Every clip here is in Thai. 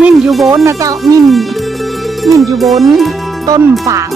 มิ่นอยู่บนนะเจ้ามิ่นมิ่นอยู่บนต้นฝาง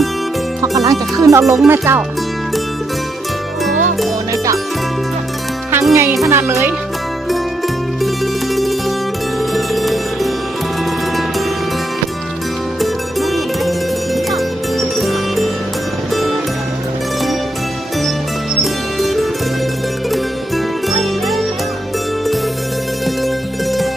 เขากำลังจะขึ้นเอาลงนะเจ้า โอ้โหนะเจ้าทางไงขนาดเลย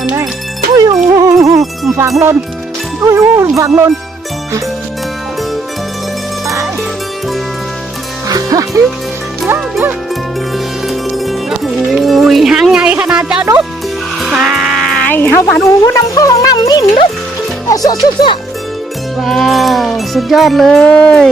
จับมันเลยอุ้ยฝังลนอุ้ยฝังลนไปเดี๋ยวเดี๋ยวอุ้ยหางไงขนาดเจ้าดุ๊กไปเฮาฝันอู้น้ำคลองน้ำมิ่นดุ๊กเอาสื้อเสื้อเสื้อว้าวสุดยอดเลย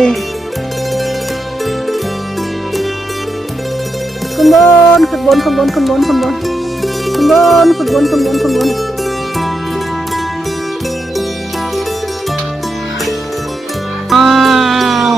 ขึ้นบนขึ้นบนขึ้นบนขึ้นบนขึ้นบน ขึ้นบนขึ้นบนขึ้นบนขึ้นบนอ้าว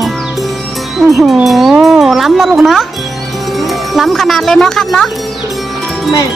โอ้โหล้ำนะลูกเนาะล้ำขนาดเลยเนาะครับเนาะแม่น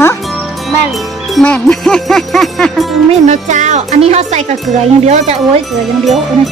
ฮะแม่นแม่นไม่นะเจ้า อันนี้เขาใส่กับเกลืออย่างเดียวจะโอ้ยเกลืออย่างเดียวนะ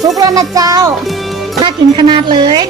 ซุปแล้วนะเจ้าน่ากินขนาดเลย